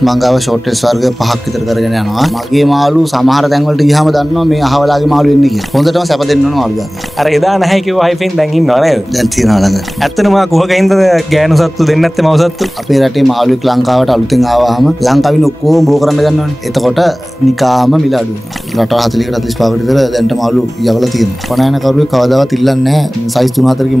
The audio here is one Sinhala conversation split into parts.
මංගාව ෂෝට්ටස් වර්ග පහක් විතර කරගෙන යනවා මගේ මාළු සමහර තැන්වලට ගියාම දන්නවා මේ අහවලාගේ මාළු වෙන්නේ කියලා. හොඳටම සැප දෙන්න ඕන මාළු ගන්න. අර එදා නැහැ කිව්ව හයිෆෙන් දැන් ඉන්නව නේද දැන් තියනවා ළඟ. ඇත්තටම කුහකින්ද ගෑනු සත්තු දෙන්න ඇත්තේ මව සත්තු අපේ රටේ මාළුවෙක් ලංකාවට අලුතෙන් ආවහම ලංකාවින් ඔක්කොම බෝ කරන්න ගන්නවනේ. එතකොට නිකාම මිල අඩු වෙනවා. රට 40කට 45කට විතර දැන්ට මාළු යවලා තියෙනවා. පණයන කරුවේ කවදාවත් ඉල්ලන්නේ නැහැ සයිස් 3-4 ගේ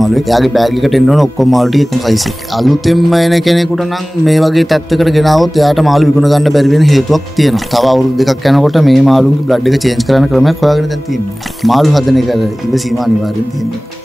මාළුවෙක්. එයාගේ බෑග් එකට එන්න ඕන ඔක්කොම මාළු ටික එකම සයිස් එක. අලුතෙන්ම එන කෙනෙකුට නම් මේ වගේ තත්ත්වයකට ගෙනාවොත් එයාට මාළු විකුණ ගන්න බැරි වෙන හේතුවක් තියෙනවා. තව අවුරුදු දෙකක් යනකොට මේ මාළුන්ගේ බ්ලඩ් එක චේන්ජ් කරන්න ක්‍රමයක් හොයාගෙන දැන් තියෙනවා. මාළු හදන එක ඉවසීම අනිවාර්යෙන් තියෙනවා.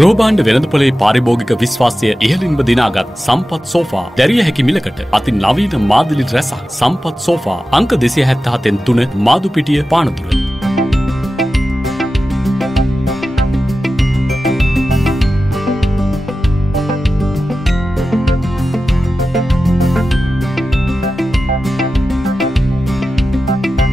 ග්‍රෝබාන්ඩ වෙළඳපොලේ පාරිභෝගික විශ්වාසය ඉහලින්ම දිනාගත් සම්පත් සෝෆා දැරිය හැකි මිලකට අති නවීන මාදිලි රැසක් සම්පත් සෝෆා අංක දෙසිය හැත්තහතෙන් තුන මාදුපිටිය පානතුර.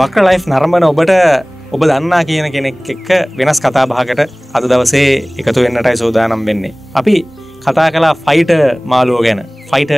වක්‍ර ලයිෆ් නරඹන ඔබට ඔබ දන්නා කියන කෙනෙක් එක්ක වෙනස් කතා භාගට අද දවසේ එකතු වෙන්නටයි සූදානම් වෙන්නේ. අපි කතා කලා ෆයිට මාලුව ගැන ෆයිට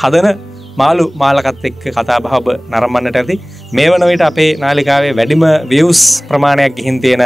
හදන මාලු මාලකත් එක්ක කතා භාව නරම්බන්නට ඇති මේ වන විට අපේ නාලිකාවේ වැඩිම වියස් ප්‍රමාණයක් ගිහින් තියෙන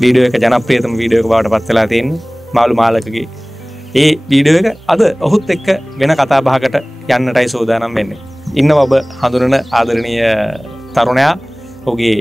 වීඩියෝ එක ජනප්‍රියතම වීඩියෝ බවට පත්වෙලා තියෙන් මාලු මාලකගේ ඒ වීඩියෝ එක අද ඔහුත් එක්ක වෙන කතා භාගට යන්නටයි සූදානම් වෙන්නේ. ඉන්න ඔබ හඳුරන ආදරණීය තරුණයා ඔගේ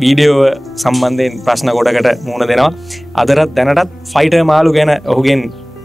වීඩියෝ සම්බන්ධයෙන් ප්‍රශ්න ගොඩකට මුණ දෙනවා. අදරත් දැනටත් ෆයිට මාලු ගැන ඔහුගෙන්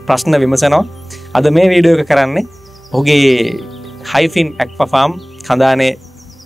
ප්‍රශ්න විමසනවා. අද මේ වීඩියෝ එක කරන්නේ ඔහුගේ හයිෆින් ඇක්පෆාම් කඳානේ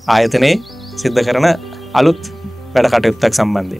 ආයතනයේ සිද්ධ කරන අලුත් වැඩ කටයුත්තක් සම්බන්ධය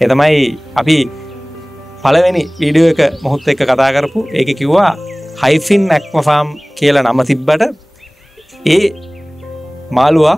එතමයි අපි පළවෙනි වීඩියෝ එක මොහොත් එක්ක කතා කරපු ඒක කිව්වා හයිෆින් ඇක්මෆාම් කියලා නම තිබ්බට ඒ මාළුවා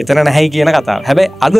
එතන නැහැයි කියන කතාව. හැබැයි අද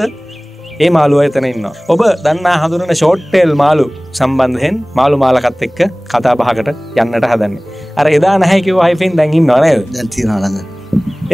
ඒ මාළුව එතන ඉන්න ඔබ දන්නා හඳුරන ෂෝට්ටෙල් මාලු සම්බන්ධයෙන් මාළු මාලකත් එක්ක කතා පහකට යන්නට හදන්නේ. අර එදා නැහැකිව හයිෆෙන් දැඟින් නොනය ළඟ.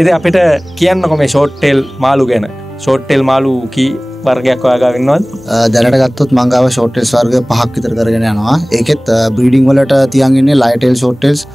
එද අපිට කියන්නකො මේ ෂෝට්ටෙල් මාලු ගැන. ෂෝට්ටෙල් මාලු කී වර්ගයක් ඔයාගන්නවත් දැනට ගත්තොත් මංගාව ෂෝට්ටස් වර්ග පහක් විතර කරගෙන යනවා. ඒකෙත් බ්‍රීඩිං වලට තියන්ගන්නේ ලයිටල් ෂෝට්ටස්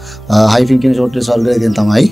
හයිෆින්කෙන ෂෝට්ටස් වර්ගයගෙන් තමයි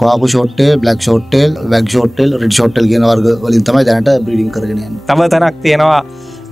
කවාපු ෂෝට්ටේ බ්ලක් ෂෝට්ටෙල් වැක් ෂෝට්ටෙල් රිඩ් ෂෝට්ටල් කියන වර්ග වලින් තමයි දැනට බ්‍රීඩිං කරගෙන තම තැනක් තියෙනවා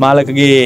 මාලකගේ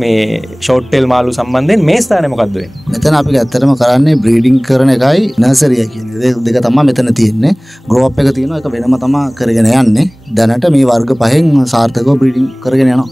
මේ ෂෝට්ටෙල් මාලු සම්බන්ධයෙන්. මේ ස්ථානය මොකක්දේ මෙතන අපි ඇත්තරම කරන්නේ බ්‍රීඩිං කරන එකයි නර්සරිය කියන දෙක තමා මෙතන තියෙන්නේ. ග්‍රෝප් එක තියෙනවා. එක වෙනම තමා කරගෙන යන්නේ. දැනට මේ වර්ග පහෙන් සාර්ථකව බ්‍රීඩිං කරගෙන යනවා.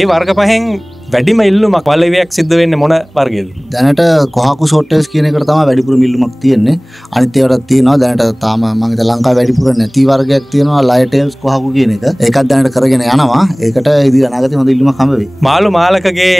ඒ වර්ග පහෙන් වැඩිම ඉල්ලුමක් වල්ලවයක් සිද්ධ වෙන්න මොන වර්ගේද දැනට කොහකු ෂෝට්ටස් කියන එකට තම වැඩිපුර මිල්ලුමක් තියෙන්නේ. අනිතවට තියෙනවා දැනට තාම මංගත ලංකා වැඩිපුර නැති වර්ගයක් තියෙනවා ලයිටල්ස් කොහකු කියන එක. ඒකත් දැනට කරගෙන යනවා. ඒකට ඉදි අනාගත හොඳ ඉල්ලුම කමවේ මාළු මාලකගේ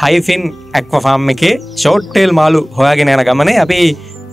හයිෆින් ඇක්වෆාම් එකේ ෂෝට්ටේල් මාළු හොයාගෙන යන ගමනේ අපි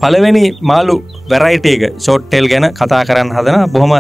පළවෙනි මාළු වැරයිටේක ෂෝට්ටෙල් ගැන කතා කරන්න හදන බොහොම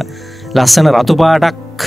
ලස්සන රතුපාටක්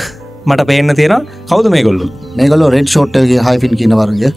මට පේන්න තියෙන කවුද මේ ගොල්ලු මේගොල්ලෝ රෙඩ් ෂෝට්ටල්ගේ හයිෆින් කියන වර්ගය.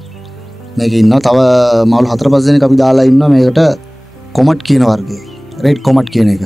මේක ඉන්න තව මවල් හතර පස්සෙන අපි දාලා ඉන්න මේකට කොමට් කියන වර්ගේ රෙඩ් කොමට් කියන එක.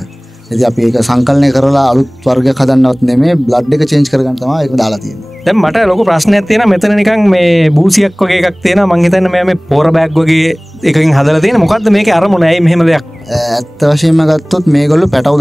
ඇති අපි ඒක සංකල්නය කරලා අලුත් වර්ග හදන්නවත් නෙමේ බ්ලඩ් එක චේන්ජ් කරගන්න තමයි ඒක දාලා තියෙන්නේ. දැන් මට ලොකු ප්‍රශ්නයක් තියෙන මෙතන නිකන් මේ බූසියක් වගේ එකක් තියෙන මං හිතන්නේ මේ මේ පෝර බෑග් වගේ එකකින් හදලා තියෙන මොකද්ද මේකේ අරමුණ? ඇයි මෙහෙම දෙයක්? ඇත්ත වශයෙන්ම ගත්තොත් මේගොල්ලෝ පැටව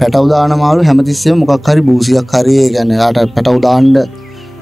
දාන මාළු පැටව දාන මාළු හැමතිස්සෙම මොකක් හරි බූසියක් හරි ඒ කියන්නේ යාට පැටව දාන්න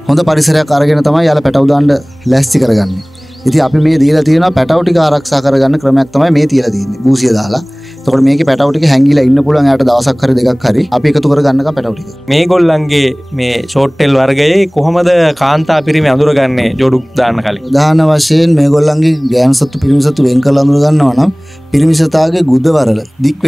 හොඳ පරිසරයක් අරගෙන තමයි යාලා පැටව දාන්න ලෑස්ති කරගන්නේ. ඉතින් අපි මේ දීලා තියෙනවා පැටව ටික ආරක්ෂා කරගන්න ක්‍රමයක් තමයි මේ තියලා තියෙන්නේ. බූසිය දාලා. එතකොට මේකේ පැටව ටික හැංගිලා ඉන්න පුළුවන් යාට දවසක් හරි දෙකක් හරි අපි එකතු කරගන්නකම් පැටව ටික. මේගොල්ලන්ගේ මේ ෂෝට්ටෙල් වර්ගයේ කොහොමද කාන්තා පිරිමි අඳුරගන්නේ ජොඩුක් දාන්න කලින් උදාහරණ වශයෙන් මේගොල්ලන්ගේ ගෑනු සතු පිරිමි සතු වෙන් කරලා අඳුර ගන්නවා නම් පිරිමි සතාගේ ගුද වරල දික්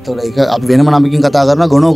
එතකොට ඒක අපි වෙනම නමකින් කතා කරන ගොනෝ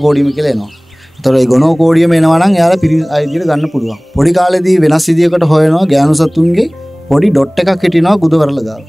එනවා. එතකොට ඒ ගොනෝ කෝඩියම එනවා නම් එයාලා පිරිමි අයිතියට ගන්න පුළුවන්. පොඩි කාලේදී වෙනස් විදියකට හොයනවා ගෑනු සතුන්ගේ පොඩි ඩොට් එකක් හිටිනවා ගුද වරල ගාව.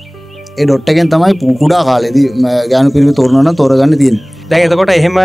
ඒ ඩොට් එකෙන් තමයි පු- කුඩා කාලේදී ගෑනු පිරිමි තෝරනවා නම් තෝරගන්න තියෙන්නේ. දැන් එතකොට එහෙම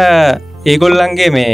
ඒගොල්ලන්ගේ මේ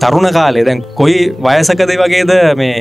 තරුණ කාලේ දැන් කොයි වයසකද වගේද මේ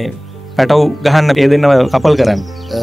පැටව් ගහන්න ඒ දෙන්නව කපල් කරන්න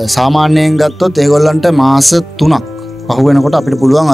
සාමාන්‍යයෙන් ගත්තොත් ඒගොල්ලන්ට මාස තුනක් පහු වෙනකොට අපිට පුළුවන්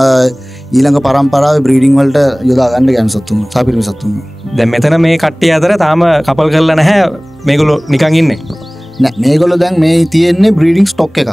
ඊළඟ පරම්පරාව බ්‍රීඩිං වලට යොදාගන්න ගැන් සත්තුම සපිරිමි සත්තුම දැ මෙතන මේ කට්ටිය අතර තාම කපල් කරලා නැහැ මේගොලො නිකං ඉන්නේ. නෑ මේගොල දැන් මේ තියෙන්නේ බ්‍රීඩිං ස්ටොක් එක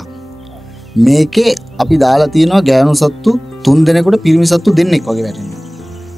මේකේ අපි දාලා තියෙනවා ගෑනු සත්තු තුන් දෙනෙකුට පිරිමි සත්තු දෙන්නෙක් වගේ වැටෙන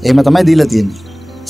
එහම තමයි දීලා තියෙන්නේ.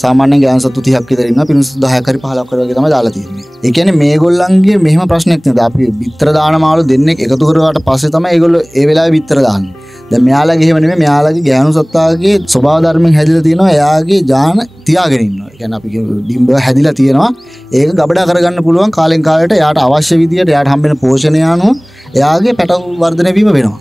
සාමාන්‍ය ගෑන් සතු තියක් දරන්න පිරිස් දහකරි පහලක්කර වගේ තම දාලා තියන්නේ. එකන මේ ගොල්ලන්ගේ මෙහම ප්‍රශ්නයක් නද අපි බිත්‍ර දානමාලු දෙන්නෙක් එකතුකරවට පස්සේ තම ඒගොල්ල ඒ වෙලා විතර දාන්න ද මෙයාලගේ හෙමනේ මෙයාලගේ ගෑනු සත්තාගේ ස්වභාධර්මෙන් හැදිල තියෙනවා එයාගේ ජාන තියාගෙනන්න ගැන අපි ඩිම්බ හැදිලා තියෙනවා. ඒක ගබඩ කරගන්න පුළුවන් කාලෙන් කාලට යාට අවශ්‍ය විදියට යාට හම්බෙන පෝෂණයනුව එයාගේ පැටව් වර්ධනවීම වෙනවා.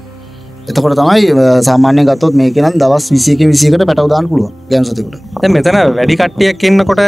එතකොට තමයි සාමාන්‍ය ගත්තොත් මේක නම් දවස් විසියක විසිකට පැටවදාන්න පුළුව ගැන්සතකට මෙතන වැඩි කට්ටියක් ඉන්නකොට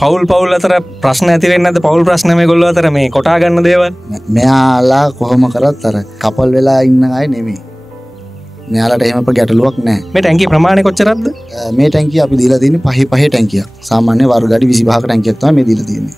පවුල් පවුල් අතර ප්‍රශ්න ඇතිවෙන්නද පවුල් ප්‍රශ්න මේ ගොල්ල අතර මේ කොටා ගන්න දේවල්? මෙයාලා කොහොම කරත් අර කපල් වෙලා ඉන්න අය නෙමේ මෙයාලට එහෙම ගැටලුවක් නෑ මේ ටැන්කි ප්‍රමාණය කොච්චරක්ද? මේ ටැන්කි අපි දීලා තින පහ පහ ටැන්කිය සාමාන්‍ය වර්ගඩි විසිභාක ටැන්කියත්වා මේ දීල තියන්නේ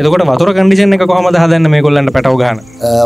එතකොට වතුර කන්ඩිෂන් එක කොහමද හදන්න මේ කොල්ලන්ට පැටව ගන්න?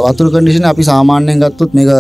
වතුර කන්ඩිෂන අපි සාමාන්‍යයෙන් ගත්තුත් මේක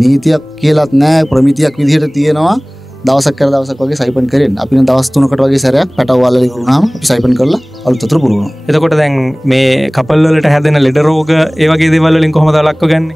නීතියක් කියලත් නෑ ප්‍රමිතියක් විදිහට තියෙනවා දවසක් කර දවසක් වගේ සයිපන් කරෙන්. අපි දවස්තුනකට වගේ සැරයක් පැටවල්ල වරුණාම අපි සයිපන් කරලා අලුතතුර පුරුණු එතකොට දැන් මේ කපල්ලට හැදෙන ලෙඩ රෝග ඒවගේ දෙවල්ලින් කොහොමද ලක්ක ගන්න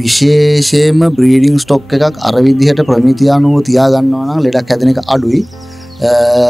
විශේෂයම බ්‍රීඩිං ස්ටොක් එකක් අරවිදිහට ප්‍රමිතියානුව තියාගන්නවනම් ලෙඩක් හැදෙන එක අඩුයි.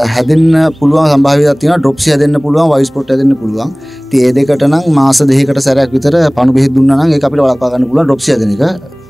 හැදන්න පුළුව සම්භාවතින ඩොප්සි හදන්න පුළුවන් වයිස්පොට් හදන්න පුළුවන්. ඒ දෙකට නම් මාස දෙකට සැරයක් විතර පණු බෙහ දුන්නන ඒ අපිට වලක්කාගන්න පුළුව ඩොප්සි හදනක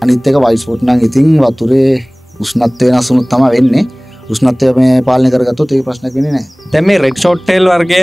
අනිත්තක වයිස්පොට් නම් ඉතින් වතුරේ උෂ්නත්වය නසුනුත් තම වෙන්නේ. උෂ්නත්වය මේ පාලන කරගත්තු ඒ ප්‍රශ්න කෙන නෑ තැම රෙක් ෂෝට්ටෙල් වර්ගය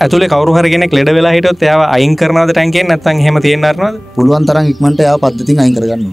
ඇතුලේ කවරුහරගෙන ලෙඩ වෙලා හිටොත් එයාව අයින් කරනවද ටැන්කෙන් නැත්තන් හෙම තියෙනරනවද පුළුවන් තරම් ඉක්මට එයා පද්ධතින් අයින් කරගන්න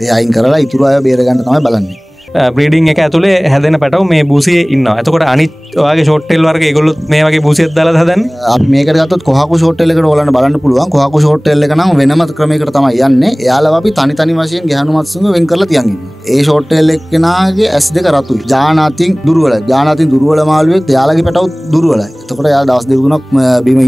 ඒ අයින් කරලා ඉතුර අය බේරගන්න තමයි බලන්නේ Uh, බ්‍රීඩිං එක ඇතුළේ හැදෙන පැටව මේ බූසිය ඉන්න ඇතකොට අනිත් වගේ ෂෝට්ටෙල් වර්ගේ ගොලුත් මේ වගේ බූසිත් දල හදන්න? Uh, අපි මේකත් කොහක ෂෝට්ටෙල්ලකට ඔලන්න බලන්න පුළුවන්. කොහක ෂෝට්ටෙල්ල නම් වෙනම ක්‍රමයකට තම යන්න. යාල අපි තනි තනි වශයෙන් ගැහනුමත්සුම වෙන් කරලා තියන්ගන්න ඒ ෂෝට්ටෙල් එක්කෙනගේ ඇස් දෙක රතු ජානාතින් දුරුවල ජානතින් දුරුවල මාළුවෙක් යාලගේ පැටව් දුරුවල එතකොට යා දස් දෙකුණක් uh, බිම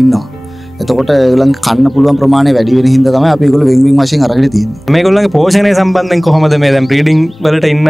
ඉන්නවා. එතකොට ඒගලන් කන්න පුළුවන් ප්‍රමාණය වැඩිවෙන හිද තම අපිගොල වෙන්වින් වශයෙන් අරගෙන තියන්න. මේ ගොල්ලගේ පෝෂණය සම්බන්ධෙන් කොහොමද මේ දැන් බ්‍රීඩිං වලට ඉන්න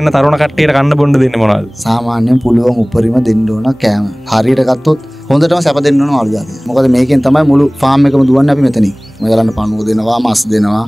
ඉන්න තරුණ කට්ටියට කන්න බොන්න දෙන්න මොනවද? සාමාන්‍යයෙන් පුළුවන් උපරිම දෙන්න ඕන කෑම. හරියට ගත්තොත් හොඳටම සැප දෙන්න ඕන මාළුජාතිය මොකද මේකෙන් තමයි මුළු ෆාම් එකම දුවන්නේ අපි මෙතනින්. මෙයාලන්ට පණුව දෙනවා මස් දෙනවා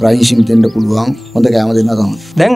ප්‍රයිශිම් තෙන්ට පුළුවන්. හොඳ කෑම දෙන්න තම දැන්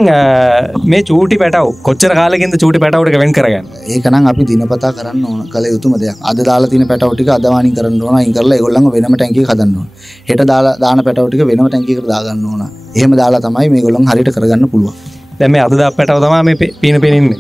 මේ චූටි පැටව කොච්චර කාලකින්ද චූටි පැටවට වෙන් කරගන්න? ඒකනම් අපි දිනපතා කරන්න ඕන කළ යුතුම දෙයක්. අද දාලා තින පැටවටික අදවානි කරන්න ඕන ඉකරලා ගොල්ලන් වෙනම ටැන්කි හදන්න ඕන. හෙට දාලා දාන පැටවටික වෙනම ටැන්කි කර දාගන්න ඕන. එහෙම දාලා තමයි මේ ගොල්ලන් හරිට කරගන්න පුළුවන්. දැම අද පැටව තම මේ පින පෙනන්න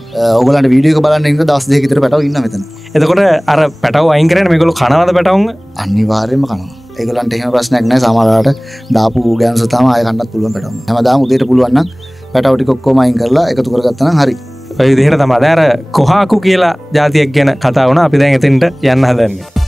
ඔගලට වීඩියක බලන්න ඉන්න දස් දෙකිතර පැටව ඉන්න මෙතන. එතකොට අර පැටව අයින්කරන මේකොල කනවද පැටවුන් අනිවාර්යම කනවා ඒගලන්ට එහෙම ප්‍රශ්නයක් නෑ සමලාට දාපු ගෑන් සතම අය කන්නත් පුළුවන් පැටම හැමදාම උදේට පුළුවන්න පැටවටි කොක්කෝමයින් කරලා එකතු කරගත්තන හරි. විදිහට තම අදෑර කොහාකු කියලා ජාතියක් ගැන කතා වන අපි දැන් එතින්ට යන්න හදන්නේ.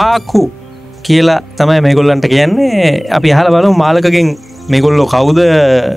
කොහාකු කියලා තමයි මේගොල්ලන්ට කියන්නේ. අපි හල බලු මාලකගෙන් මේගොල්ලෝ කවුද?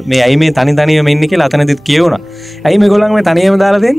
මේ ඇයි මේ තනි තනියම ඉන්න කියලා අතනතිත් කියවුණ. ඇයි මේගොල්ලන් මේ තනියම දාලදෙන්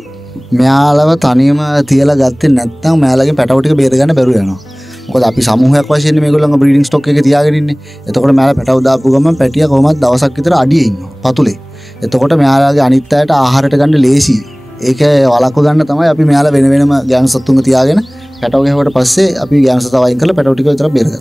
මෙයාලව තනියම තියල ගත්තේ නැත්තම් මෑලගේ පැටවටික බේරගන්න බැරු යනවා. මොකද අපි සමහයක් වශයෙන් මේගොල්ලන් බ්‍රීඩිං ස්ටොක් එක තියාගෙනන්නේ එතකොට මෑල පැටව දාපු ගම පැටිය කොමත් දවසක් විතර අඩියඉන්න පතුලේ. එතකොට මෙයාලාගේ අනිත්තයට ආහාරට ගන්න ලේසි ඒක වලක්ව ගන්න තමයි අපි මෙයාලා වෙන වෙනම ගෑන් සත්තුන්ග තියාගෙන පැටවගහට පස්සේ අපි ගෑන් සතවයින් කළ පැටවටික විතර බෙරග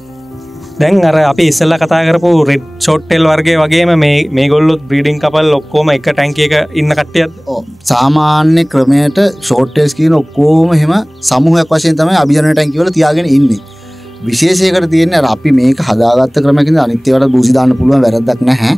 දැන් අර අපි ඉස්සල්ල කතා කරපු රෙඩ් ෂොට්ටෙල් වර්ගේ වගේම මේ ගොල්ලොත් බ්‍රීඩිං කපල් ඔක්කෝම එක ටැන්ක එක ඉන්න කට්ටියත්? සාමාන්‍ය ක්‍රමයට ෂෝට්ටේස් කියන ඔක්කෝම හෙම සමහයක් වශයෙන් තමයි අභිජන ටැන්කිවල තියාගෙන ඉන්නේ. විශේෂයකට තියෙන අපි මේක හදාගත්ත ක්‍රමකින් අනිත්‍යවට බූසිදාන්න පුළුවන් වැරදක් නැහැ.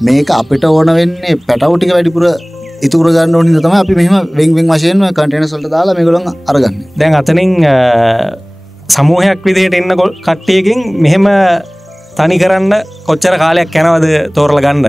මේක අපිට ඕන වෙන්නේ පැටවටික වැඩිපුර ඉතුර ගන්න ඕනි තම අපි මෙහම වෙන්වෙන් වශයෙන් කටන සොල්ට දාලා මේගොලන් අරගන්න. දැන් අතනින් සමූහයක් විදියට එන්න ගොල් කට්ටියකින් මෙහෙම තනි කරන්න කොච්චර කාලයක් යැනවද තෝරල ගන්න?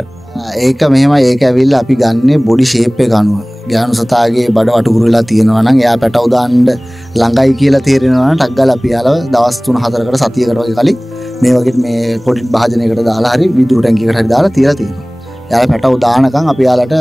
ඒක මෙහෙම ඒක ඇවිල්ල අපි ගන්නේ බොඩි ශේප්ය ගනුව ගෑනු සතාගේ බඩ වටකුරලා තියෙනවනම් එයා පැටවදාන්ඩ ළඟයි කියලා තේරෙනවන ටක්ගල් අපියාලව දවස් තුන හතරකට සතියකට වගේ කලින් මේ වගේ මේ පොඩි භාජනයකට දාලා හරි විදුරු ටැන්කිකට හරි දාලා තියලා තියෙනවා යාල පැටව දානකම් අපි යාලට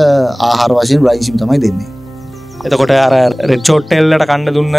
ආහාර වශයෙන් බ්‍රයිසිම් තමයි දෙන්නේ. එතකොට අර රෙච්චෝට්ටෙල්ලට කණ්ඩ දුන්න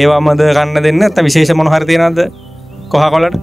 ඒවාමද කන්න දෙන්න? ඇත විශේෂ මොනහරතියනද කොහ කොලට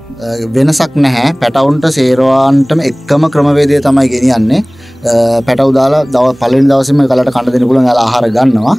වෙනසක් නැහැ. පැටවුන්ට සේරවාන්ටම එක්කම ක්‍රමවේදය තමයි ගෙනියන්නේ. අ, පැටව් දාලා දව පලින් දවසම කලට කන්න දෙන පුළන් යාලා ආහාර ගන්නවා.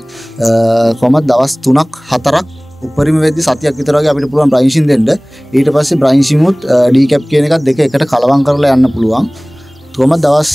කොමත් දවස් තුනක් හතරක් උපරිම වෙදදි සතියක් විතරගේ අපිට පුළුවන් බ්‍රයින්සින් දෙන්න. ඊට පස්සේ බ්‍රයින්සිමුත් ඩීකැප් කියන එකත් දෙක එකට කලවං කරලා යන්න පුළුවන් තුවම දවස්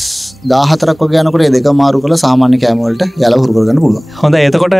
දාහතරක් වගේ යනකොට ඒ දෙක මාරු කළ සාමාන්‍ය කෑමවලට යල හුරු කරගන්න පුළුවන්. හොඳ එතකොට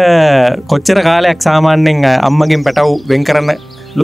කොච්චර කාලයක් සාමාන්‍යෙන් අම්මගින් පැටව් වෙන් කරන්න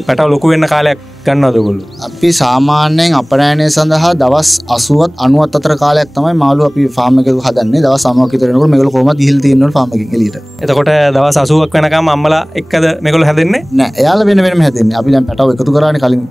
පැටව ලොකු වෙන්න කාලයක් ගන්නවදගොල්ලු අපි සාමාන්‍යයෙන් අපනෑනය සඳහා දවස් අසුවත් අනුවත් අතර කාලයක් තමයි මාලු අපි ෆාමක හදන්නේ. දව සමකිතරනකට මෙගල කොම හිල් තියන්න ාමක ලිට එතකොට දවස් අසුවක් වෙනකම් අම්මලා එක්කද මෙකොළ හැදෙන්නේ? නෑ. එයාල වෙන වෙන හැදන්න. අපි පැටව එකතු කරන කලින්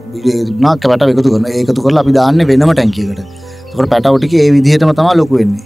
නා පැට එකතු කරන ඒකතු කරලා අපි දාන්න වෙනම ටැන්කිකට තකට පැටවටික ඒ විදිහටම තම ලොකු වෙන්නේ.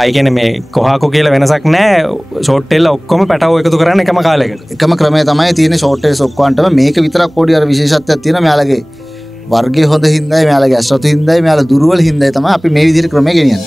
අයිකන මේ කොහකු කියලා වෙනසක් නෑ ෂෝට්ටෙල්ල ඔක්කොම පැටව එකතු කරන්න එකම කාලෙකට එකම ක්‍රමය තමයි තියෙන ෂෝට්ටේ සොක්වන්ටම මේක විතරක් පොඩි අර විශේෂත්වයක් තියෙන මෙයාලගේ වර්ගය හොඳ හින්දයි මෙයාලගේ ඇස්රත හින්දයි මෙයාල දුරුවල් හින්දයි තම අපි මේ විදිහට ක්‍රමය ගෙනියන්න.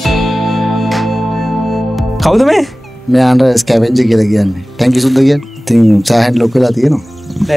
කවුද මේ? මෙයාන්ට ස්කැවෙන්ජ කියල කියන්නේ. ටැන්කි සුද්ද කිය තින් සෑහන් ලොකලා තියෙනවා.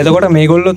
එතකොට මේගොල්ලො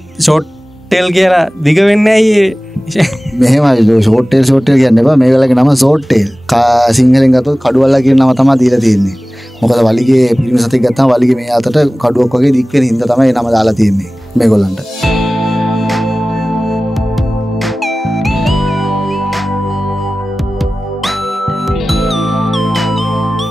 ෂෝට්ටෙල් කියලා දිග වෙන්න ඇයි මෙහම ෂෝට්ටේල් ෂෝට්ටල් කියන්න එබ මේ වෙලගේ නම සෝට්ටේල් සිංහලෙන් ගතු කඩුවල්ල කිය නම තම දීල තියෙන්නේ. මොකද වලිගේ පිරිම සති ගත්තා වලිගේ මේ අතට කඩුවක් වගේ දික්වෙන හිද තමයි නම දාලා තියෙන්නේ මේ ගොල්ලන්ට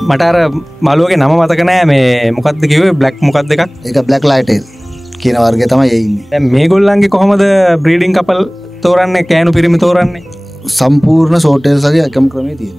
මටර මලුවගේ නම මතකනෑ මේ මොකක්ද කිවේ බ්ලක් මොකක් දෙකක් එක බ්ලක් ලයිටල් කියන වර්ග තමයි එඉන්නේ දැන් මේ ගොල්ලන්ගේ කොහොමද බ්‍රීඩිං කපල් තෝරන්නේ කෑනු පිරිමි තෝරන්නේ? සම්පූර්ණ සෝටේල්සගේ එකම ක්‍රමේ තියෙන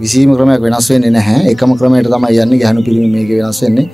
විසීම ක්‍රමයක් වෙනස් වෙන්නේ නැහැ. එකම ක්‍රමයට තමයි යන්නේ ගැහණු පිළිම මේක වෙනස් වෙන්නේ.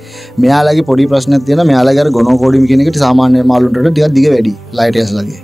මෙයාලගේ පොඩි ප්‍රශ්නයක් තියෙනවා. මෙයාලගේ අර ගොනෝකෝඩියම් කියන එකට සාමාන්‍ය මාළුන්ට ටිකක් දිග වැඩි ලයිටර්ස්ලගේ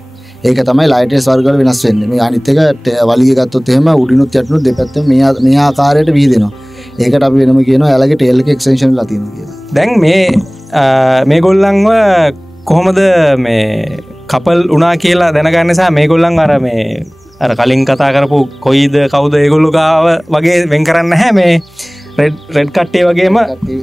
ඒක තමයි ලයිටර්ස් වර්ගවල වෙනස් වෙන්නේ. මේ අනිත් එක වලිගය ගත්තොත් එහෙම උඩිනුත් යටිනුත් දෙපැත්තම මේ මේ ආකාරයට විහිදෙනවා. ඒකට අපි වෙනම කියනවා එයාලගේ ටේල් එක එක්ස්ටෙන්ෂන් වෙලා තියෙනවා කියලා. දැන් මේ අ, මේ ගොල්ලන්ව කොහොමද මේ කපල් උනා කියලා දැනගන්නසා මේ ගොල්ලන් අර මේ අර කලින් කතා කරපු කොයිද කවුද ඒගොල්ලු ගාව වගේ වෙන් කරන්න හැ මේ රෙඩ් කට්ටේ වගේම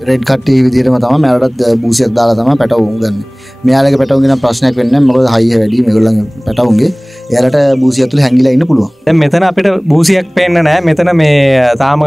රෙඩ් කට්ටේ විදිරම තම මැලටත් eh, බූසියක් දාලා තම පැටවුම් ගන්න. මෙයාලක පැටවගෙන ප්‍රශ්නයක් වෙන්න මොකද හයිය වැඩි මෙගොල්ලන් පැටවුන්ගේ එයාලට බූසියතුළ හැඟිලා ඉන්න පුළුවන්. මෙතන අපිට බූසියක් පේන්න නෑ. මෙතන මේ තාම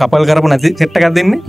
කපල් කරපු නැති සෙට්ටකක් දෙන්නේ.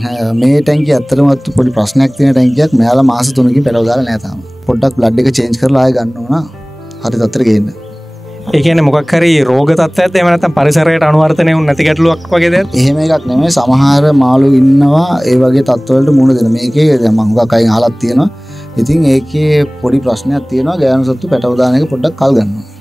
මේ ටැන්ක ඇත්තරමත් පොඩි ප්‍රශ්නයක් තියෙන ටැන්කයක් මෙයාලා මාස තුනකින් පැටවදාල නෑතම පොඩ්ඩක් බ්ලඩ් එක චේන්ජ් කරලා ආය ගන්න ඕන. හරි තත්තර ගන්න. ඒකන මොකක් හරි රෝග තත්ත් එමනතම් පරිසරයට අනුවර්තනය නැති ගැටලුවක් වගේද එහෙම එකක් නෙමේ සමහර මාලු ඉන්නවා. ඒ වගේ තත්වලට මුණ දෙන මේකේ මංගක් අයි හලත් තියෙනවා. ඉතින් ඒකේ පොඩි ප්‍රශ්නයක් තියෙනවා. ගෑනු සත්තු පැටවදානක පොඩ්ඩක් කල් ගන්න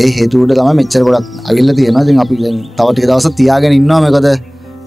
ඒ හේතුවට තම මෙච්චර ගොඩක් අවිල්ල තියෙනවා. ඉතින් අපි දැන් තව ටික දවස තියාගෙන ඉන්නවා මේකද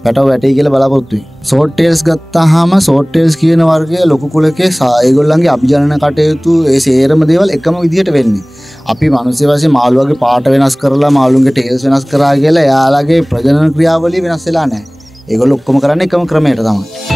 පැටව වැටේ කියල බලාපොත්තුයි සෝට්ටේල්ස් ගත්තාහම සෝට්ටේල්ස් කියන වර්ගය ලොකු කුලකේ සායගොල්ලන්ගේ අභිජනන කටයුතු ඒ සේරම දේවල් එකම විදිහට වෙන්නේ. අපි මනුස්්‍ය වසේ මාළුවගේ පාට වෙනස් කරලා මාළුන්ගේ ටේල්ස් වෙනස් කරා කියලා යාලාගේ ප්‍රජනන ක්‍රියාවලි වෙනස් වෙලා නෑ ඒගොල් ඔක්කොම කරන්න එකම ක්‍රමයට තමයි.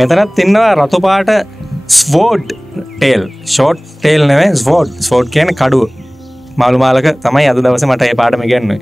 මෙතනත් ඉන්නවා රතුපාට ස්වෝඩ් ටේල්. ෂෝට් ටේල් නෙවේ ස්වෝඩ්. ස්වෝඩ් කියන කඩුව. මාළුමාලක තමයි අද දවස මට ඒ පාටම ගැන්නුව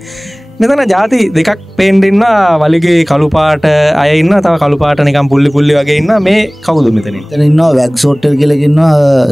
මෙතන ජාති දෙකක් පේන්ඩෙන්න්න වලිගේ කළුපාට අයන්න තව කළුපාට නිකම් පුල්ලි පුල්ලි වගේ ඉන්න මේ කවුදු මෙතනින් තැනන්න වැක් සෝට්ටල් කියලගන්න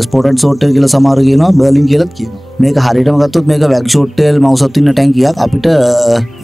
ස්පොට් සෝට්ටල් කියල සමාර කියන බර්ලින් කියලත් කියන මේක හරිටම ගත්තුත් මේක වැක් ෂෝට්ටේල් මවසත්තින්න ටැන්කියක් අපිට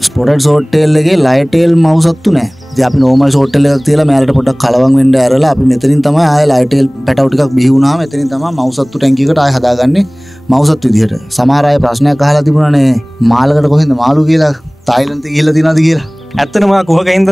ස්පොට් සෝට්ටේල්ලගේ ලයිටේල් මවසත්තු නෑ ඉතින් අපි ෂෝට්ටල් එකක් තියලා මෑලට පොඩක් කලවන් වෙන්න ඇරලා අපි මෙතනින් තමයි ආය ලයිටේල් පැටවටිකක් බිහුණා මෙතනින් තමයි මවසත්තු ටැන්කිකට ආය හදාගන්නේ මවසත් විදිහට. සමහරය ප්‍රශ්නයක් අහලා තිබුණනේ මාලකට කොහෙද මාළු කියලා? තායිලන්ත කියල? තිනද කියලා ඇත්තනම කොහකයින්ද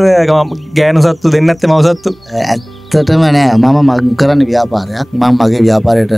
ගෑනු සත්තු දෙන්න ඇත්ත මවසත්තු. ඇත්තටම නෑ. මම මං කරන්න ව්‍යාපාරයක්. මං මගේ ව්‍යාපාරයට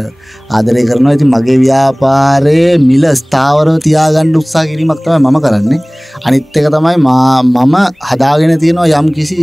ආදරය කරනවා. ඉතින් මගේ ව්‍යාපාරයේ මිල ස්ථාවරව තියාගන්න උත්සා කිරීමක් තමයි මම කරන්නේ අනිත් එක තමයි මා- මම හදාගෙන තියෙනවා යම් කිසි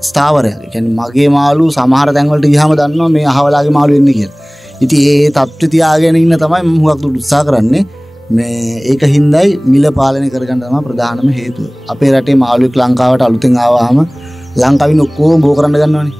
ස්ථාවරයක්. එකැන මගේ මාලු සමහර තැන්වලට ගහම දන්නවා මේ අහවලාගේ මාලු වෙන්න කිය ඉති ඒ තත්්‍ර තියාගෙන ඉන්න තමයි මුහක්තු උත්සා කරන්නේ. මේ ඒක හින්දයි මිල පාලනය කරගන්න තම ප්‍රධානම හේතුව. අපේ රටේ මාලුවෙක් ලංකාවට අලුතින් ආවාහම ලංකාවි නොක්කෝ බෝ කරන්න ගන්නවනේ.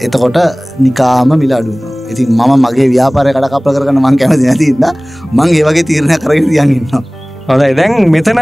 එතකොට නිකාම මිල අඩුවනවා ඉතින් මම මගේ ව්‍යාපාරය කඩ කප්ල කරන්න මං කැමති නැතින්න මං ඒවගේ තීරණය කරගෙන තියන්ගන්නවා හොඳයි. දැන් මෙතන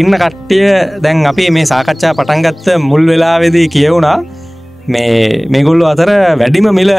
ඉන්න කට්ටිය දැන් අපි මේ සාකච්ඡා පටන්ගත්ත මුල් වෙලාවෙදී කියවුණා මේ මේගොල්ලු අතර වැඩිම මිල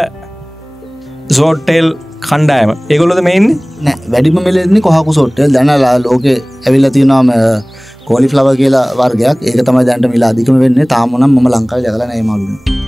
සෝට්ටෙල් කණ්ඩායම. ඒගොල්ලොද මෙන්නේ නෑ වැඩිම මෙලෙන්නේ කොහකු සොට්ටල් දැනලා ලෝක ඇවිල්ල තියෙනවාම කෝලි ෆ්ලව කියලා වර්ගයක්. ඒක තමයි දැන්ට මිලා අධිකම වෙන්න. තාමනම් ම ලංකාව ජගල නෑමලුන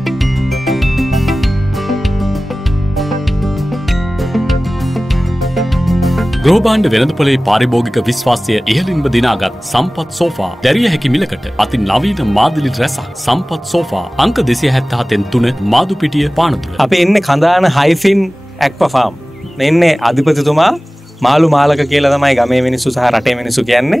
ග්‍රෝබාන්ඩ වෙළඳපොලේ පාරිභෝගික විශ්වාසය ඉහලින්ම දිනාගත් සම්පත් සෝෆා දැරිය හැකි මිලකට අතින් නවීන මාදලි රැසක් සම්පත් සෝෆා අංක දෙසිය හැත්තහතෙන් තුන මාදුපිටිය පානතුළ අප එන්න කඳාන හයිෆින් ඇක්පෆාම් එන්නේ අධිපතිතුමා මාළු මාලක කියලා තමයි ගමේ මිනිස්සු සහ රටේ මිනිසු කියන්නේ.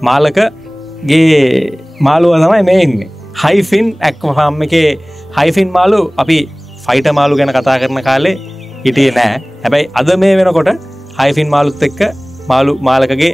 මාලකගේ මාළුව තමයි මේ ඉන්නේ. හයිෆින් ඇක්වෆාම් එක හයිෆින් මාලු අපි ෆයිට මාලු ගැන කතා කරන කාලේ හිටියේ නෑ. හැබැයි අද මේ වෙනකොට හයිෆින් මාලුත් එක්ක මාලු මාලකගේ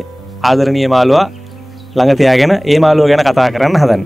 ආදරණය මාළුවා ළඟතියාගෙන ඒ මාළුව ගැන කතා කරන්න හදන්න.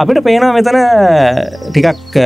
අපිට පේනවා මෙතන ටිකක්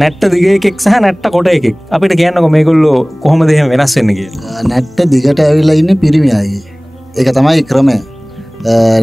නැට්ට දිගේෙක් සහ නැට්ට කොට එකෙක් අපිට කියන්නකො මේගොල්ලු කොහොම දෙහම වෙනස් වෙන්න කිය නැට්ට දිගට ඇවිල්ලා ඉන්න පිරිමියාගේ ඒක තමයි ක්‍රමය.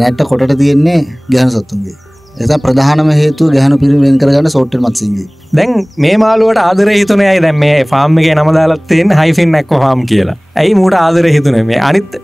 නැට්ට කොටට තියෙන්නේ ගැහන සොත්තුන්ගේ. එත ප්‍රධානම හේතු ගැහනු පිරිවෙන් කරගන්න සෝට්ට මත්සිගේ දැන් මේ මාලුවට ආදර හිතුනයයි දැන් මේ ෆාර්ම් එක නමදාලත්තයෙන් හයිෆින් එක්ක ෆාම් කියලා. ඇයි මූට ආදර හිතුන? මේ අනිත්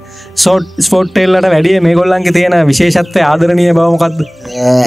සෝට් ස්පොට්ටෙල්ලට වැඩිය මේ ගොල්ලන්ගේ තියෙන විශේෂත්වය ආදරණය බවමකක්ද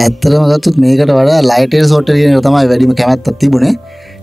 ඇත්තරම ගත්තුත් මේකට වඩා ලයිටල් සෝට්ට කියන තමයි වැඩිම කැමැත්තත් තිබුණේ.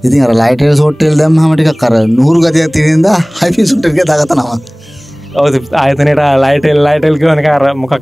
ඉතින් අර ලයිටල් සෝට්ටෙල් දැම් හමටික කර නුහරු ගතියක් තිරද හයිෆි සුට්ක දගතනවා ඔව් ආයතනයට ලයිටෙල් ලයිටෙල් කියවන කාර මොකක්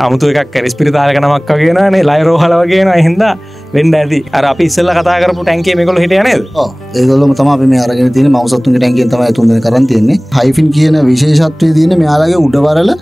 අමුතු එකක් රිස්පිරිතාලක නමක් වගේනේ ලයිරෝහල වගේන හිද වෙන්ඩ ඇති. අර අපි ඉස්සල්ල කතා කරපු ටැන්කේ මේකොල හිටියනේද ඒගොල්ලම තම අපි මේ අරගෙන තියෙන මවසත්තුන් ටැන්කෙන් තමයි තුන්දෙන කරන් තියෙන්නේ. හයිෆින් කියන විශේෂත්වය තියෙන මෙයාලගේ උඩවරල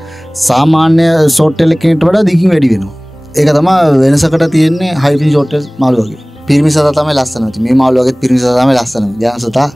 සාමාන්‍ය සෝට්ටෙල්ල කෙනට වඩා දිකින් වැඩි වෙනවා. ඒක තම වෙනසකට තියෙන්නේ හයිෆින් ෂෝට්ටස් මාළුවගේ පිරිමි සත තමයි ලස්සනති මේ මාළුවගේ පිරිමි සතම ලස්සන ජනසතා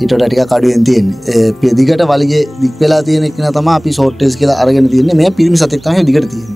ඊට ටික කඩුවෙන් තියෙන්නේ. පෙදිකට වලගේ දික්වෙලා තියෙන එකන තම අපි සෝට්ටස් කියලා අරගෙන තියන්නේ. මේ පිරිමි සතක් තම දිගට තියෙන්නේ.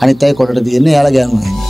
අනිත් අයි කොට තියෙන්නේ යාලා ගැනුව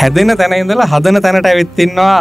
හැදෙන තැන ඉඳලා හදන තැනට ඇවිත්තින්නවා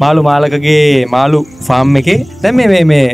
මාළු මාලකගේ මාළු ෆාම් එකේ. දැම් මේ මේ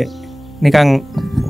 නිකං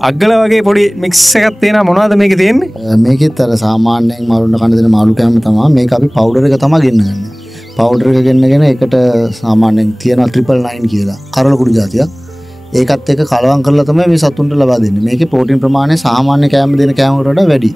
අග්ගල වගේ පොඩි මික්ස එකත් තියෙන මොනවද මේක තියෙන්නේ? මේකෙත් අර සාමාන්‍යයෙන් මරුන්න කණදෙන මාළු කෑම තමා මේ අපි පවුඩර එක තම ගන්නගන්න පවුඩර එක ගන්නගෙන එකට සාමාන්‍යෙන් තියෙන ත්‍රිපල් නයින් කියලා. කරලකුඩු ජාතියක් ඒකත් එක කලවන් කරලා තමයි මේ සතුන්ට ලබා දෙන්න. මේක පෝටින් ප්‍රමාණය සාමාන්‍ය කෑම දෙන කෑමට වැඩි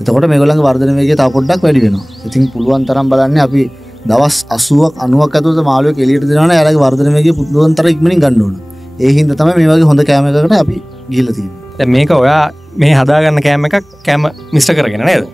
එතකොට මේගොලඟ වර්ධන වේගේ තා පොඩ්ඩක් වැඩි වෙනවා. ඉතින් පුළුවන් තරම් බලන්න අපි දවස් අසුවක් අනුවක් ඇතුත මාලුව කෙලියට දෙනන ඇලගේ වර්ධනවගේ පුදුවන්තර ඉක්මනින් ගණ්ඩුවන ඒහින්ද තම මේ වගේ හොඳ කෑමකට අපි ගිලතිී දැන් මේක ඔයා මේ හදාගන්න කෑම එකක් කෑම මිස්ට කරගෙන නේද?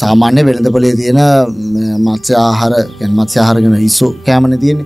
සාමාන්‍ය වෙළඳ පොලේ තියෙන මත්ස්‍ය ආහාර ගැන් මත්ස්‍ය ආහාරගෙන ඉස්සු කෑමන තියෙන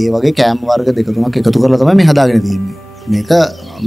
ඒ වගේ කෑම් වර්ග දෙකතුනක් එකතු කරලා තමයි මේ හදාගෙන තියෙන්නේ. මේක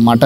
මට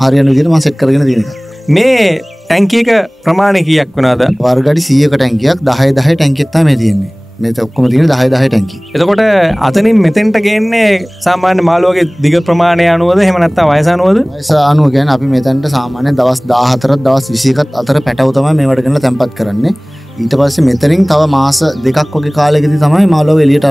හරියන විදිහට මම සෙට් කරගෙන තියෙන මේ ටැංකියක ප්‍රමාණය කීයක් වුණාද? වර්ගඩි 100ක ටැංකියක් 10 10 ටැංකියක් තමයි තියෙන්නේ මේ ඔක්කොම තියෙන 10 10 ටැංකි එතකොට අතනින් මෙතෙන්ට ගේන්නේ සාමාන්‍ය මාළුවගේ දිග ප්‍රමාණය අනුවද එහෙම නැත්නම් වයස අනුව ගැන අපි මෙතැන්ට සාමාන්‍ය දවස් 14 දවස් 21ත් අතර පැටව තමයි මේවට ගෙන තැන්පත් කරන්නේ. ඊට පස්සේ මෙතනින් තව මාස දෙකක් වගේ කාලෙකදී තමයි මාළුව එළියට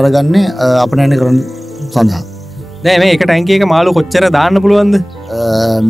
අරගන්නේ අපනයන කරන්න සඳහා දැන් මේ එක ටැංකියක මාළු කොච්චර දාන්න පුළුවන්ද?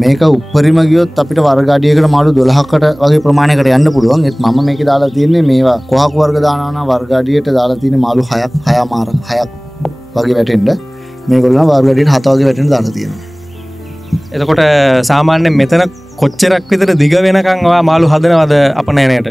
මේක උපරිම ගියොත් අපිට වර්ගඩියකට මාළු දොළහක්කට වගේ ප්‍රමාණයකට යන්න පුළුවන්. ඒත් මම මේක දාලා තියෙන්නේ මේවා කොහක් වර්ග දානවා වර්ගඩියට දාලා තියෙන මාළු හයක් හය මාර හයක් වගේ වැටෙන්ඩ මේ ගොල්ලන වර්ගඩියට හත වගේ වැටෙන දාලා තියෙනවා. එතකොට සාමාන්‍ය මෙතන කොච්චරක් විතර දිග වෙනකංවා මාළු හදනවද අපනෑනයට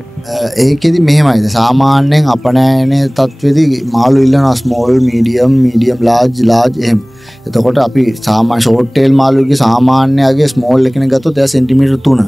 ඒකෙදි මෙහෙමයිද සාමාන්‍යයෙන් අපනෑනේ තත්වෙදි මාළු ඉල්ලන small medium medium large large M එතකොට අපි සාමා ෂෝට්ටේල් මාළුගේ සාමාන්‍යගේ ස්මෝල් එකන ගතු එය සෙන්ටිමිට තුන.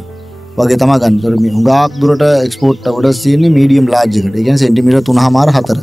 වගේ තම ගන්නතර මේ හුඟක් දුරට එක්ස්පෝට් වට සියන්නේ මීඩියම් ලාජ්කට එක සෙන්ටිමිට තුන හමාර හතර.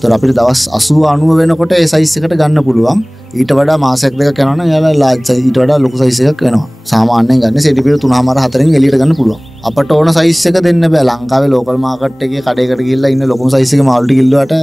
තොර අපිට දවස් අසුව අනුව වෙනකොට ඒ සයිස්සකට ගන්න පුළුවන්. ඊට වඩා මාසයක් දෙක කැනන යාල ලාජ ඊට වඩා ලොකු සයිසයක් වෙනවා. සාමාන්‍ය ගන්න සෙටිපිට තුනහමර හතරින් එලිට ගන්න පුළුවන්. අපට ඕන සයිස්සක දෙන්න බෑ. ලංකාවේ ලෝකල් මාකට්ගේ කඩේකට කියල්ලා ඉන්න ලොකුම සයිසක මල්ටි කිල්ලට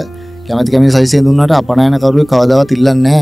කැමති කැමි සයිසේ දුන්නට අපනයනකරුව කවදවත් ඉල්ලන්නේ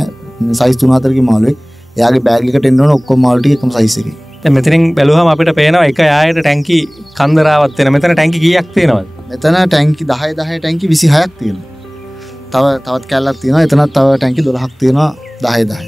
සයිස් තුනාතරකි මාලුවේ යාගේ බෑගිකට එන්නවන ඔක්කොම මල්ටි එකම සයිසකි මෙතරින් බැලුවම අපිට පේනවා එක යායට ටැන්කි කන්දරාවත්වෙන මෙතන ටැන්කි කියක් තියෙනවා මෙතන ටැන්කි දහය දහය ටැන්කි විසි හයක් තියෙන තව තවත් කැල්ලක් තියෙන එතනත් තව ටැන්කි දොළහක් තියෙනවා දහය දහය.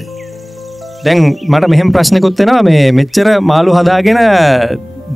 දැන් මට මෙහෙම ප්‍රශ්නකුත්වෙනවා මේ මෙච්චර මාළු හදාගෙන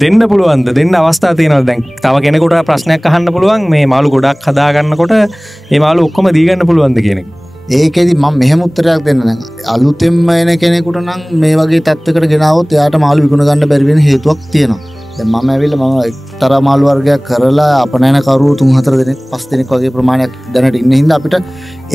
දෙන්න පුළුවන්ද? දෙන්න අවස්ථා තියෙනව දැන් තව කෙනෙකුට ප්‍රශ්නයක් අහන්න පුළුවන්. මේ මාළු ගොඩක් හදාගන්නකොට ඒ මාළු ඔක්කොම දීගන්න පුළුවන්ද කියෙනෙක් ඒකෙදි ම මෙහම උත්තරයක් දෙන්න. අලුතෙම්ම එන කෙනෙකුට නම් මේ වගේ තත්වකට ගෙනාවත් එයාට මාළු විකුණ ගන්න බැරිවෙන හේතුවක් තියෙනවා මම ඇවිල මම එක්තර මාළුවර්ගයක් කරලා අපනෑනකරු තුන්හතර දෙනෙක් පස් දෙනෙක් වගේ ප්‍රමාණයක් දැනට ඉන්න හිද අපිට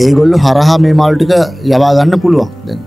ඒගොල්ලු හරහා මේ මාල්ටික යවා ගන්න පුළුවන්. දැන්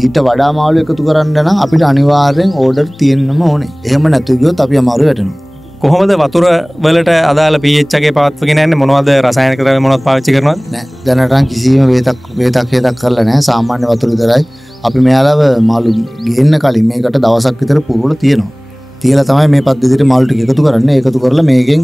ඊට වඩා මාළු එකතු කරන්න අපිට අනිවාර්යෙන් ඕඩර් තියෙන්න්නම ඕනේ. එහෙම නැතුගයොත් අපි අමාරු වැටනවා. කොහොමද වතුර වලට අදාල පිච්චගේ පත්වගෙන මොනවද රසායන කර මොනොත් පාච්චි කරනවා නෑ. දැනටන් කිසිීම වේතක් වේතක් හේතක් කරලා නෑ. සාමාන්‍ය වතුර විතරයි. අපි මෙයාලාව මාළු ගේන්න කලින් මේකට දවසක් විතර පුරුවල තියෙනවා තියල තමයි මේ පද්ධතිට මල්ටි එකතු කරන්න. එකතු කරලා මේකෙන්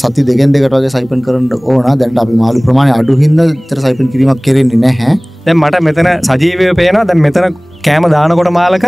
සති දෙගෙන් දෙකට වගේ සයිපන් කරන්න ඕන. දැන්ට අපි මාළු ප්‍රමාණය අඩු හින්ද තර සයිපන් කිරීමක් කෙරෙන්නේ නැහැ. දැන් මට මෙතන සජීවය පේනවා. දැන් මෙතන කෑම දානකොට මාලක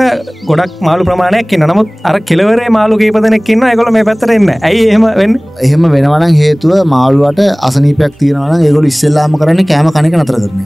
ගොඩක් මාළු ප්‍රමාණයක් ඉන්න නමුත් අර කෙලවරේ මාළු කීපදනෙක් ඉන්න එකකොල මේ පැත්තර එන්න ඇයි එහෙම වෙන්න? එහෙම වෙනවනම් හේතුව මාළුවට අසනීපයක් තියෙනවන ඒගොල ඉස්සෙල්ලාම කරන්න කෑම කණක නතර කරන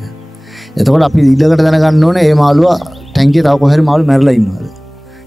එතකොට අපි ඉල්ලකට දැනගන්න ඕන ඒ මාළුව ටැන්ගේ තව කොහැර මාළු මැරලා ඉන්නවද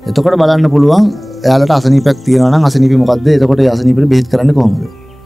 එතකොට බලන්න පුළුවන් එයාලට අසනීපයක් තියෙනවන අසනීපි මොකක්ද එතකොට අසනීපට බෙත් කරන්න කොහොමද?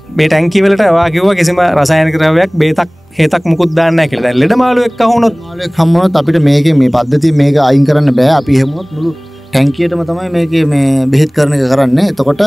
මේ ටැන්කිවලට වාකිව කිසිම රසායන කරවයක් බේතක් හේතක් මුකුත් දාන්න කියල. ලෙඩ මාලුවක් හුණොත් හම්මනොත් අපිට මේක මේ පද්ධති මේක අයින් කරන්න බෑ. අපි හෙමුත් මුළු ටැන්කියටම තමයි මේක මේ බෙහෙත් කරන එක කරන්න. එතකොට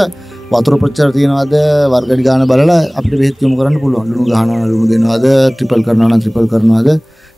වතුර පොච්චර තියෙනවාද? වර්ගඩි ගාන බලලා අපිට බෙහෙත්යමු කරන්න පුළුවන්. ලුණු ගහන ලුණු දෙනවාද? ට්‍රිපල් කරනවන ත්‍රිපල් කරනවාද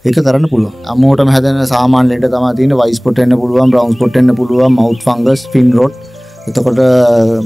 ඒක කරන්න පුළුව අමෝට හැදන සාමාන්ලට තම තින වයිස් පොට්න්න පුළුවන් බ්‍රවන්ස් පොට්න්න පුළුවන් මව් ෆංගස් ෆින් රොඩ් එතකොට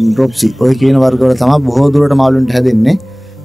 ඩොප්සි ඔය කියන වර්ගවට තම බොහෝදුරට මාලුන්ට හැදෙන්නේ.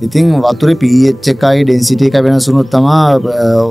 ඉතින් වතුර පච්චකයි ඩෙන්සිට එක වෙනසුනුත් තමා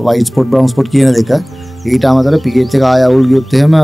වයිස් පොට් බ්‍රවන්ස් පොට් කියන දෙක. ඊට අමතර පිච්ච අය අවුල් ගයොත්තහෙම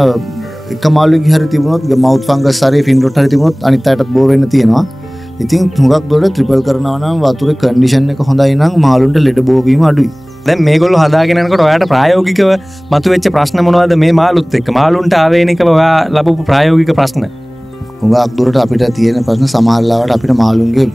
එක මාලු හර තිබුණොත් මව් ෆංග සරේ ෆින් රොට තිබුණොත් අනිතයට බෝවෙන්න තියෙනවා. ඉතින් තුඟක් දොට ත්‍රිපල් කරනවනම් වතුර කන්ඩිෂන් එක හොඳයි නම් මාලුන්ට ලෙඩ බෝවීම අඩුයි. දැ මේගොල්ල හදාගෙනකට ඔයාට ප්‍රායෝගිකව මතුවෙච්ච ප්‍රශ්න මොනවද? මේ මාලුත් එක් මාලුන්ට ආවේනික ඔයා ලබපු ප්‍රායෝගික ප්‍රශ්න. හුඟක් දුරට අපිට තියෙන ප්‍රශ්න සමහරලාවට අපිට මාළුන්ගේ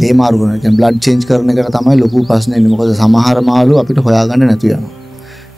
ලේ මාරුගන බ්ලඩ් චේන්ජ් කරන එක තමයි ලොකු ප්‍රශ්නය මොකද සමහර මාලු අපිට හොයාගන්න නැතු යන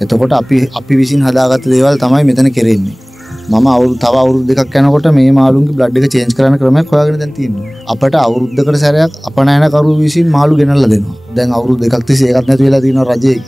එතකොට අපි අපි විසින් හදාගත්ත දේවල් තමයි මෙතන කෙරෙන්නේ. මම අවුරු තව අවුරු දෙකක් යනකොට මේ මාළුන්ගේ බ්ලඩ් එක චේන්ජ් කරන ක්‍රමයක් හොයාගෙන දැන් තියෙනවා. අපට අවුරුද්දකට සැරයක් අපනයනකරු විසින් මාළු ගෙනල්ලා දෙනවා. දැන් අවුරුදු දෙකක් තිස්සේ ඒකත් නැති වෙලා තියෙනවා රජයේ.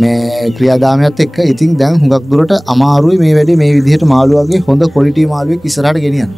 මේ ක්‍රියාදාමයත් එක්ක. ඉතින් දැන් හුඟක් දුරට අමාරුයි මේ වැඩේ මේ විදිහට මාළුවගේ හොඳ කොලිටි මාළුවෙක් ඉස්සරහට ගෙනියන්න.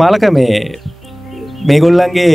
මාලක මේ මේගොල්ලන්ගේ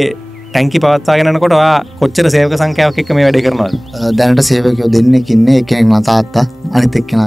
ටැන්කි පවත්වාගෙනකොට කොච්චර සේවක සංඛ්‍යාවක් එක්ක මේ වැඩ කරනවා දැනට සේවකයෝ දෙන්නෙකින්නේ එකෙනෙක් නතාත්තා අනිත් එක්කෙන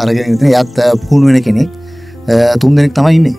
අරගෙන යත් පුුණු වෙන කෙනෙක් තුන් දෙනෙක් තමයි ඉන්නේ.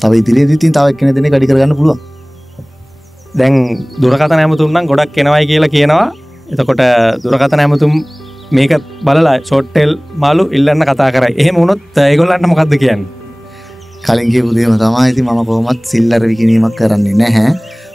තව ඉදිරිය දිතින් තව එක්කෙන දෙනෙ කඩි කරගන්න පුළුවන්. දැන් දුරකත නැමතුන්නම් ගොඩක් කෙනවයි කියලා කියනවා. එතකොට දුරකත නැමතුම් මේක බලලා ෂොට්ටෙල් මාලු ඉල්ලන්න කතා කරයි. එහෙම වුණොත් ඒගොල්ලන්ට මොකක්ද කියන්න? කලින්ගේ පුදේම තමයි ඉති මම කොහොමත් සිල්ලර විකිනීමක් කරන්නේ නැහැ.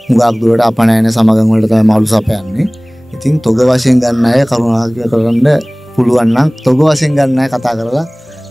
හුඟක් දුවට අපනෑන සමගංවලට තම මලු සපයන්නේ ඉතින් තොග වශයෙන් ගන්න අය කරුණාක කරන්න පුළුවන්නම් තොග වශයෙන් ගන්න කතා කරලා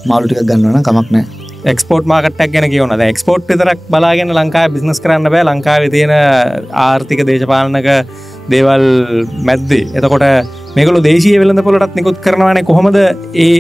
මාළුටික ගන්නවන කමක් නෑ එක්ස්පෝට් මාකටක් ගැන කියවන එක්ස්පෝට් විතරක් බලාගෙන ලංකා බිස්නස් කරන්න බෑ. ලංකාව තියෙන ආර්ථික දේශපාලනක දේවල් මැද්දේ. එතකොට මේකල දේශය වෙලඳ පොලටත් නිකුත් කරනවානේ. කොහොමද ඒ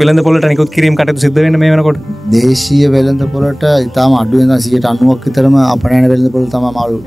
වෙළඳ පොලට නිකුත් කිරීම කටතු සිද්ධ වෙන මේ වෙනකොට? දේශීය වෙළඳ පොලට ඉතාම අඩුවෙන් සියට අනුවක් විතරම අපනෑන වෙළඳ පොල තම මලු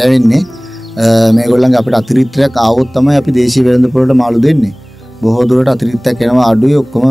යවෙන්නේ මේගොල්ලන් අපට අතිරිත්‍රයක් අවුත්තම අපි දේශී වෙළඳ පොලට මාලු දෙන්නේ. බොහෝදුරට අතිරිත්තක් කෙනවා අඩුයි. ඔක්කොම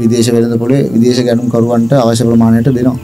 විදේශ වෙළඳ පොලේ විදේශ ගැනුම් කරුවන්ට අවශ්‍ය ප්‍රමාණයට දෙනවා.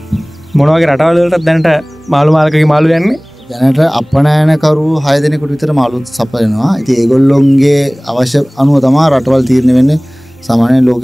මොනවගේ රටවලට දැනට මාළු මාලකගේ මාළු යන්නේ? දැනට අපනෑනකරු හය දෙනෙකුට විතර මාලුත් සපයනවා. ඉති ඒගොල්ලොන්ගේ අවශ්‍ය අනුව තමා රටවල් තීරණය වෙන්නේ සමානය ලෝක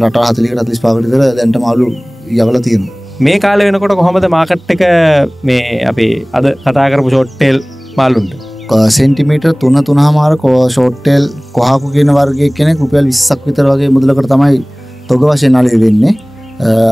රට හතලිකට අතිස් පාකටිතර දැන්ට මාලු යවල තියෙනවා. මේ කාල වෙනකොට කොහොමද මාකට් එක මේ අපේ අද කතා කරපු ෂෝට්ටෙල් මාල්ලුන්ට සෙන්ටිමීට තුන තුනහමාර කෝ ෂෝට්ටෙල් කොහකු කියන වර්ගය කෙනෙ රුපියල් විස්සක් විතර වගේ මුදලකට තමයි තොග වශයෙන් අලේ වෙන්නේ.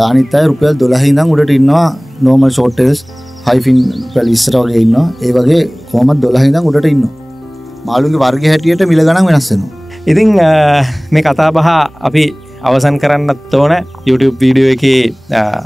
අනිත් අයි රුපියල් දොලහිදම් උඩට ඉන්නවා නෝමල් ෂෝට්ටෙල්ස් හයිෆින් පැල් ඉස්සර වගේ ඉන්න ඒ වගේ කොමත් දොලහිදම් උඩට ඉන්න මාළුගේ වර්ග හැටියට මිල ගණන් වෙනස්සෙනවා ඉතිං මේ කතා බහ අපි අවසන් කරන්නත් ඕන YouTube වීඩියෝ එක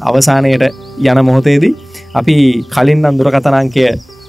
අවසානයට යන මොහොතේදී. අපි කලින් දුරකතනංකය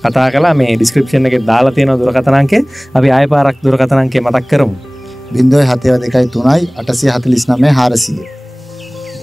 කතා කලා මේ ඩිස්ක්‍රපෂන් එක දාලා තියෙන දුරකතනංකේ අපි ආය පාරක් දුරකතනංකේ මතක් කරමු. බින්දුව හතව දෙකයි තුනයි අටසිය හතලිස් නමේ හාරසිය.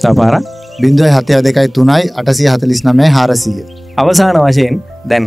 සපාර බින්දුව හතව දෙකයි තුනයි අටසිය හතලිස් නමේ හාරසිය. අවසාන වශයෙන් දැන්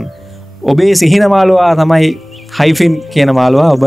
ඔබේ සිහින මාළුවා තමයි හයිෆින් කියන මාළුවා. ඔබ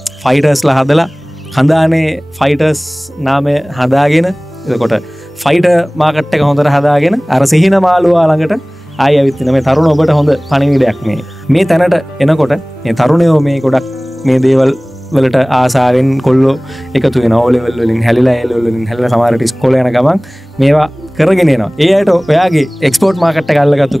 ෆයිටර්ස්ල හදලා හඳානේ ෆයිටර්ස් නාමය හදාගෙන එකොට ෆයිට මාකට් එක හොඳට හදාගෙන අර සිහින මාළුවා ළඟට ආය ඇවිත්තින මේ තරුණ ඔබට හොඳ පණිවිඩයක් මේ. මේ තැනට එනකොට මේ තරුණයෝ මේ ගොඩක් මේ දේවල් වලට ආසාාවෙන් කොල්ලො එකතු නවලවලින් හැලිලා එල්ලින් හැල්ල සමාරට ස්කොලයන ගමන් මේවා කරගෙනනවා ඒයට ඔයාගේ එක්ස්පෝට් මාකට කල්ලගත්තු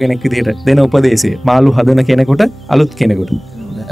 කෙනෙක් දිට දෙන උපදේශේ මාලු හදන කෙනෙකුට අලුත් කෙනෙකුට.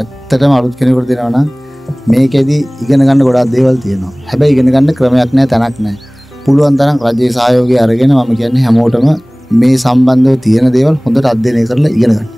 ඇත්තටම අලුත් කෙනෙකුට දෙෙනවන මේකෙදී ඉගෙන ගන්න ගොඩක් දේවල් තියෙනවා. හැබැයි ඉගෙන ගන්න ක්‍රමයක් නෑ තැනක් නෑ පුළුවන් තරම් රජයේ සහයෝගය අරගෙන මම කියන්නේ හැමෝටම මේ සම්බන්ධව තියෙන දේවල් හොඳට අධ්‍යයනය කරලා ඉගෙන ගන්න.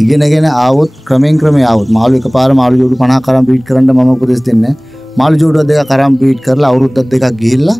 ඉගෙනගෙන ආවොත් ක්‍රමෙන් ක්‍රමේ ආවොත් මාළු එකපාර මාළු ජෝඩු 50 කරන් බීට් කරන්න මම උපදෙස් දෙන්නේ මාළු ජෝඩුව දෙක කරන් බීට් කරලා අවුරුද්දක් දෙකක් ගිහිල්ලා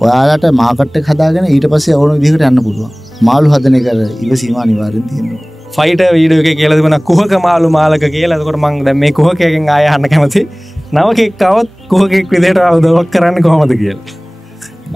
ඔයාලට මාකට් එක හදාගෙන ඊට පස්සේ ඕන විදිහකට යන්න පුළුවන්. මාළු හදන එක ඉවසීම අනිවාර්යෙන් තියෙනවා. ෆයිට වීඩියෝ එක කියලා තිබෙන කුහක මාළු මාලක කියලා එතකොට මං දැන් මේ කුහකයෙන් ආය අහන්න කැමති නවකෙක් આવොත් කුහකෙක් විදිහට උදව්වක් කරන්න කොහොමද කියලා.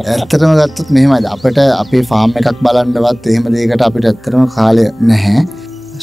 ඇත්තටම ගත්තොත් මෙහෙමයි අපිට අපේ ෆාම් එකක් බලන්නවත් එහෙම දෙයකට අපිට ඇත්තටම කාලය නැහැ.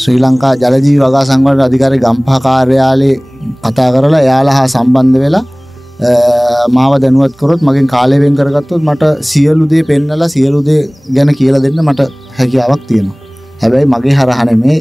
ශ්‍රී ලංකා ජලජීවි වගා සංවර්ධන අධිකාරී ගම්පහ කාර්යාලයේ කතා කරලා එයාලා හා සම්බන්ධ වෙලා මාව දැනුවත් කරොත් මගෙන් කාලය වෙන් කරගත්තොත් මට සියලු දේ පෙන්නලා සියලු දේ ගැන කියලා දෙන්න මට හැකියාවක් තියෙනවා. හැබැයි මගේ හරහා නෙමේ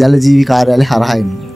ජලජීවි කාර්යාලය හරහා එන්නේ.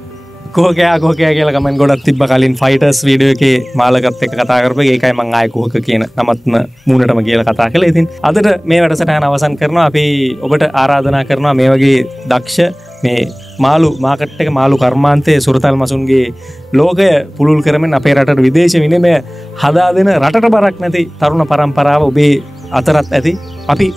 කෝකයා කෝකයා කියලා කමෙන්ට් ගොඩක් තිබ්බ කලින් ෆයිටර්ස් වීඩියෝ එකේ මාලකත් එක්ක කතා කරපු එක. ඒකයි මම ආයේ කුහක කියන නමත්ම මූණටම කියලා කතා කළා. ඉතින් අදට මේ වැඩසටහන අවසන් කරනවා. අපි ඔබට ආරාධනා කරනවා මේ වගේ දක්ෂ මේ මාළු මාකට් එක මාළු කර්මාන්තයේ සුරතල් මසුන්ගේ ලෝකය පුළුල් කරමින් අපේ රටට විදේශ විනිමය හදා දෙන රටට බරක් නැති තරුණ පරම්පරාව ඔබේ අතරත් ඇති. අපි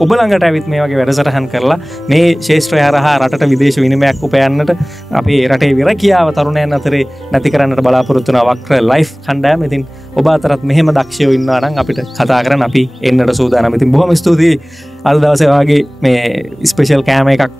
ඔබළඟට ඇවිත් මේ වගේ වැඩසටහන් කරලා මේ ශේෂත්‍රය හරහා රට විදේශ විනිමයක් උපයන්නට අපේ රටේ විර කියාව තරුණයන් අතරේ නැති කරන්නට බලාපොරොත්තුන වක්‍ර ලයි් කණ්ඩෑම ඉතින් ඔබ අතරත් මෙහෙම දක්ෂය ඉන්නනම් අපිට කතා කරන අපි එන්නට සූදානම. ඉතින් බොහොම ස්තුතියි. අල් දවසවාගේ මේ ස්පෙෂල් කෑම එකක්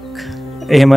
එහෙම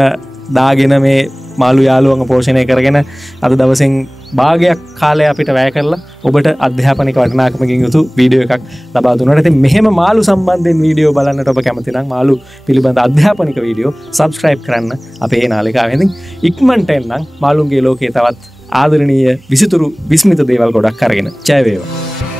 දාගෙන මේ මාළු යාළුවන්ග පෝෂණය කරගෙන අද දවසෙන් භාගයක් කාලය අපිට වැය කරලා ඔබට අධ්‍යාපනික වටනාකමකින් යුතු වීඩියෝ එකක් ලබා දුන්නට. ඇති මෙහෙම මාළු සම්බන්ධයෙන් වීඩියෝ බලන්නට ඔබ කැමතිනම් මාළු පිළිබඳ අධ්‍යාපනික වීඩියෝ සබස්ක්‍රයිබ් කරන්න අපේ නාලිකාවෙදින් ඉක්මන්ට එන්නම් මාළුන්ගේ ලෝකයේ තවත් ආදරණීය විසිතුරු විස්මිත දේවල් ගොඩක් කරගෙන චෑවේවා